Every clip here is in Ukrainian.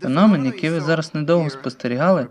Феномен, який ви зараз недовго спостерігали,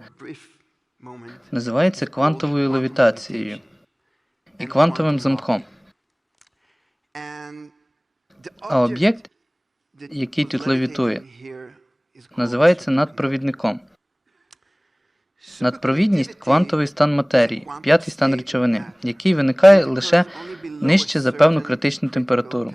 називається квантовою левітацією і квантовим замком. А об'єкт, який тут левітує, називається надпровідником. Надпровідність квантовий стан матерії, п'ятий стан речовини, який виникає лише нижче за певну критичну температуру.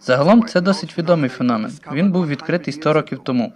Загалом це досить відомий феномен. Він був відкритий 100 років тому.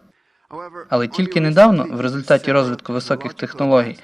Але тільки недавно, в результаті розвитку високих технологій,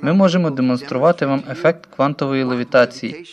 ми можемо демонструвати вам ефект квантової левітації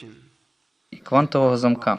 і квантового замка.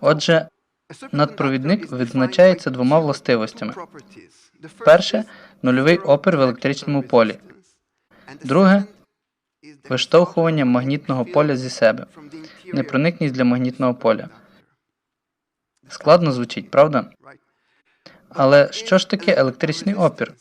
Отже, надпровідник відзначається двома властивостями. Перше нульовий опір в електричному полі. Друге виштовхування магнітного поля зі себе, непроникність для магнітного поля. Складно звучить, правда? Але що ж таке електричний опір?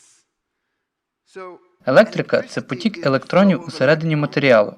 Електрика це потік електронів усередині матеріалу.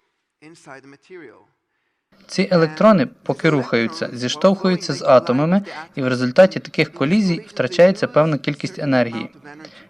Ці електрони, поки рухаються, зіштовхуються з атомами, і в результаті таких колізій втрачається певна кількість енергії.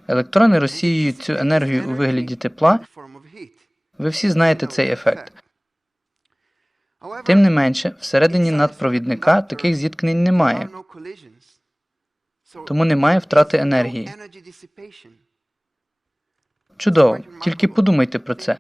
Електрони розсіюють цю енергію у вигляді тепла. Ви всі знаєте цей ефект. Тим не менше, всередині надпровідника таких зіткнень немає, тому немає втрати енергії. Чудово, тільки подумайте про це.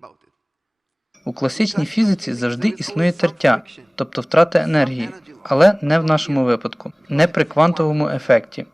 У класичній фізиці завжди існує тертя, тобто втрата енергії, але не в нашому випадку, не при квантовому ефекті.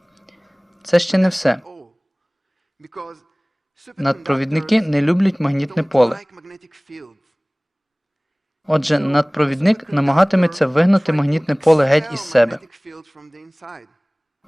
Це ще не все. Надпровідники не люблять магнітне поле. Отже, надпровідник намагатиметься вигнати магнітне поле геть із себе.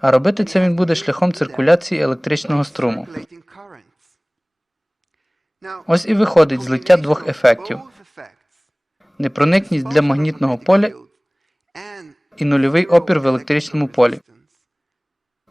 А робити це він буде шляхом циркуляції електричного струму. Ось і виходить злиття двох ефектів: непроникність для магнітного поля і нульовий опір в електричному полі.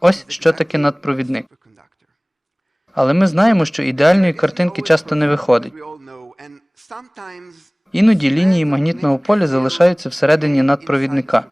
Ось що таке надпровідник. Але ми знаємо, що ідеальної картинки часто не виходить. Іноді лінії магнітного поля залишаються всередині надпровідника.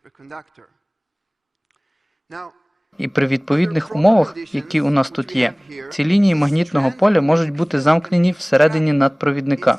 І при відповідних умовах, які у нас тут є, ці лінії магнітного поля можуть бути замкнені всередині надпровідника.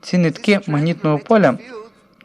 Ці нитки магнітного поля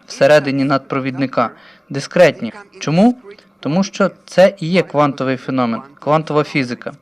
всередині надпровідника дискретні. Чому? Тому що це і є квантовий феномен, квантова фізика.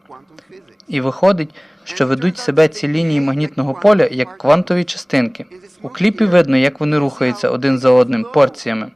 І виходить, що ведуть себе ці лінії магнітного поля як квантові частинки. У кліпі видно, як вони рухаються один за одним порціями.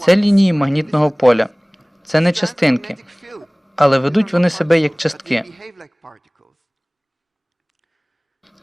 Це лінії магнітного поля. Це не частинки, але ведуть вони себе як частки.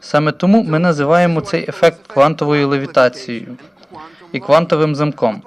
Саме тому ми називаємо цей ефект квантовою левітацією і квантовим замком.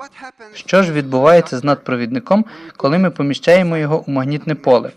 Що ж відбувається з надпровідником, коли ми поміщаємо його у магнітне поле?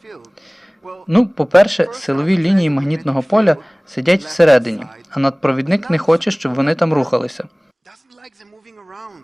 Ну, по-перше, силові лінії магнітного поля сидять всередині, а надпровідник не хоче, щоб вони там рухалися.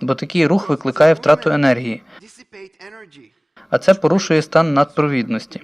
Бо такий рух викликає втрату енергії, а це порушує стан надпровідності.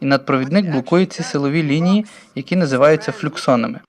І надпровідник блокує ці силові лінії, які називаються флюксонами,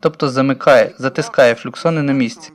тобто замикає, затискає флюксони на місці.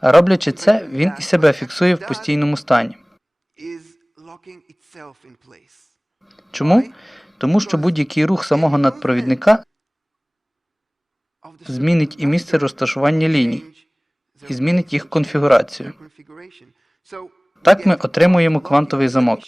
А роблячи це, він і себе фіксує в постійному стані. Чому? Тому що будь-який рух самого надпровідника змінить і місце розташування ліній, і змінить їх конфігурацію. Так ми отримуємо квантовий замок.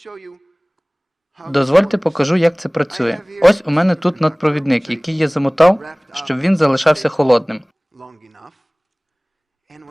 Дозвольте покажу, як це працює. Ось у мене тут надпровідник, який я замотав, щоб він залишався холодним.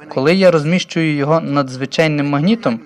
Коли я розміщую його над звичайним магнітом,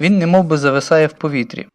він немов би зависає в повітрі.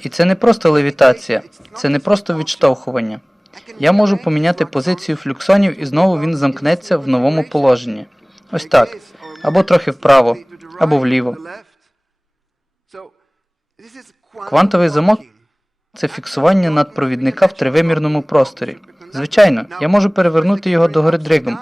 І це не просто левітація, це не просто відштовхування. Я можу поміняти позицію флюксонів і знову він замкнеться в новому положенні. Ось так. Або трохи вправо, або вліво. Квантовий замок це фіксування надпровідника в тривимірному просторі. Звичайно, я можу перевернути його догори дригом,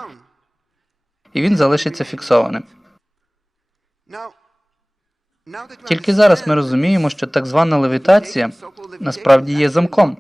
і він залишиться фіксованим. Тільки зараз ми розуміємо, що так звана левітація насправді є замком.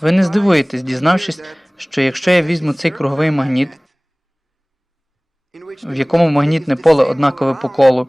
Ви не здивуєтесь, дізнавшись, що якщо я візьму цей круговий магніт, в якому магнітне поле однакове по колу,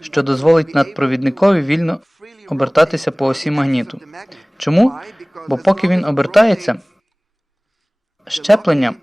що дозволить надпровідникові вільно обертатися по осі магніту. Чому? Бо поки він обертається, щеплення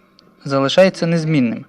залишається незмінним.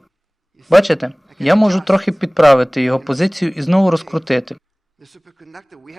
Бачите, я можу трохи підправити його позицію і знову розкрутити.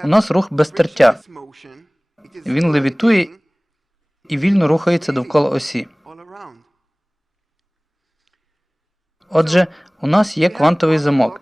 У нас рух без тертя. Він левітує і вільно рухається довкола осі. Отже, у нас є квантовий замок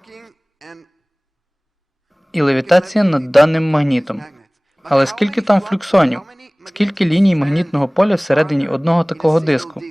і левітація над даним магнітом. Але скільки там флюксонів? Скільки ліній магнітного поля всередині одного такого диску?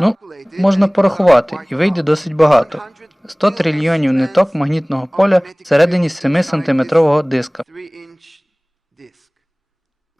Ну, можна порахувати, і вийде досить багато. 100 трильйонів ниток магнітного поля всередині 7-сантиметрового диска.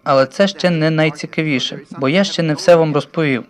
Але це ще не найцікавіше, бо я ще не все вам розповів.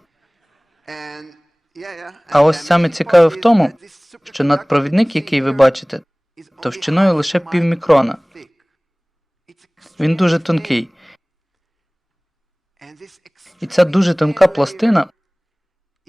А ось саме цікаве в тому, Що надпровідник, який ви бачите, товщиною лише півмікрона. Він дуже тонкий. І ця дуже тонка пластина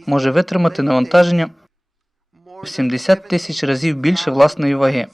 може витримати навантаження в 70 тисяч разів більше власної ваги.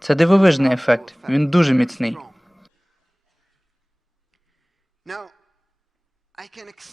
Це дивовижний ефект. Він дуже міцний.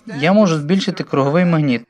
Я можу збільшити круговий магніт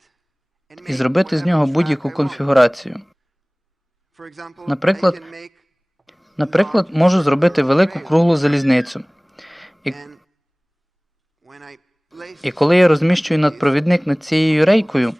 і зробити з нього будь-яку конфігурацію. Наприклад, Наприклад, можу зробити велику круглу залізницю. І, і коли я розміщую надпровідник над цією рейкою,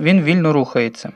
він вільно рухається.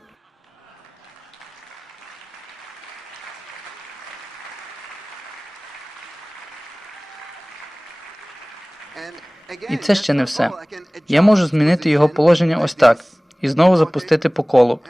І це ще не все. Я можу змінити його положення ось так, і знову запустити по колу.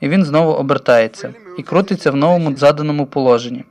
І він знову обертається і крутиться в новому заданому положенні.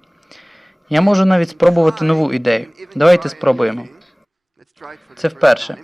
Я можу навіть спробувати нову ідею. Давайте спробуємо. Це вперше.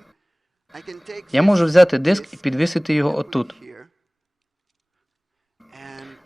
Я можу взяти диск і підвісити його отут.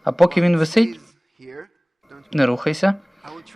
А поки він висить, не рухайся.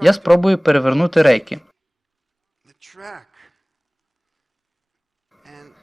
Я спробую перевернути рейки.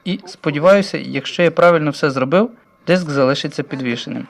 І сподіваюся, якщо я правильно все зробив, диск залишиться підвішеним.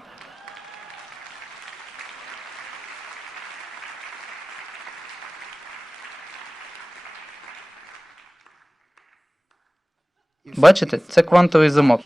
Бачите, це квантовий замок,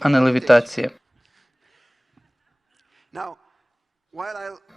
а не левітація.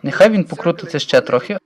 Нехай він покрутиться ще трохи,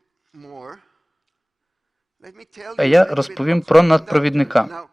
а я розповім про надпровідника.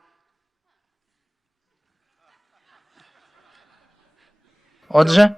Отже,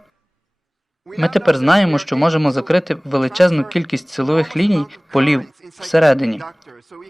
ми тепер знаємо, що можемо закрити величезну кількість силових ліній полів всередині.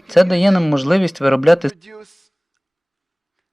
Це дає нам можливість виробляти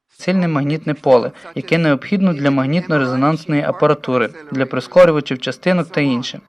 сильне магнітне поле, яке необхідно для магнітно-резонансної апаратури, для прискорювачів частинок та інше.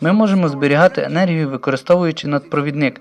Ми можемо зберігати енергію, використовуючи надпровідник,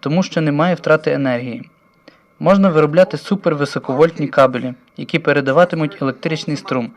тому що немає втрати енергії. Можна виробляти супервисоковольтні кабелі, які передаватимуть електричний струм.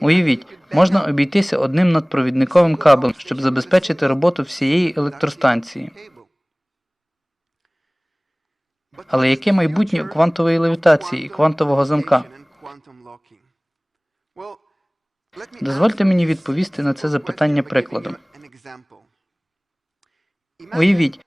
Уявіть, можна обійтися одним надпровідниковим кабелем, щоб забезпечити роботу всієї електростанції. Але яке майбутнє у квантової левітації і квантового замка? Дозвольте мені відповісти на це запитання прикладом. Уявіть,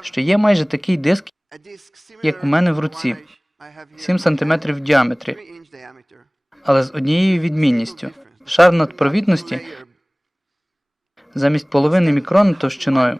що є майже такий диск, як у мене в руці, 7 см в діаметрі, але з однією відмінністю. Шар надпровідності замість половини мікрона товщиною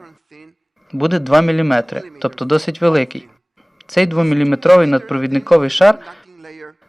буде 2 мм, тобто досить великий. Цей 2-мм надпровідниковий шар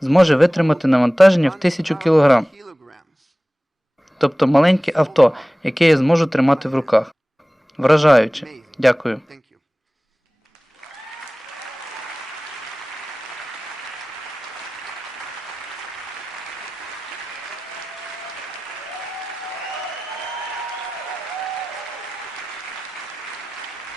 зможе витримати навантаження в 1000 кг, тобто маленьке авто, яке я зможу тримати в руках. Вражаюче. Дякую.